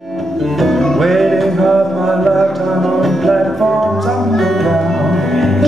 Waiting half my lifetime on platforms underground.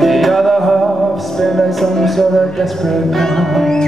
The other half spent like some sort of desperate pound.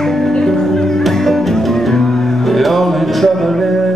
The only trouble is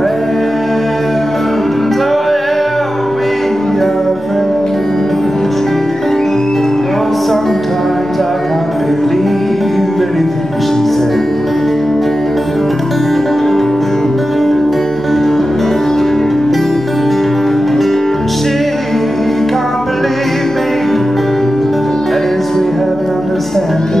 an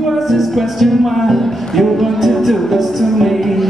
Was this question why you want to do this to me?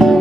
Yeah.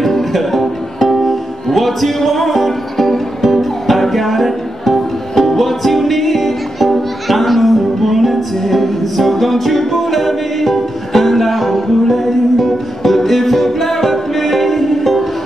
what you want, I got it. What you need, I know you want it. So don't you bully me, and I won't bully you. But if you play with me,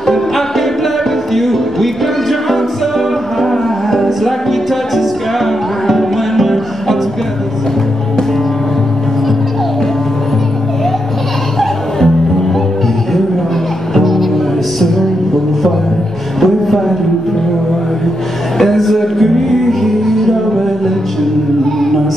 then I can play with you. We can jump so high, it's like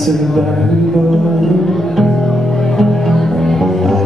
I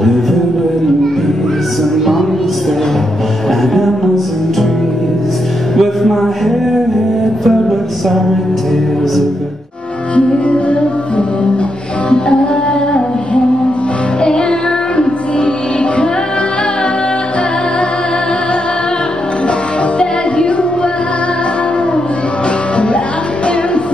live in peace amongst animals and trees, with my head filled with sorrow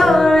done.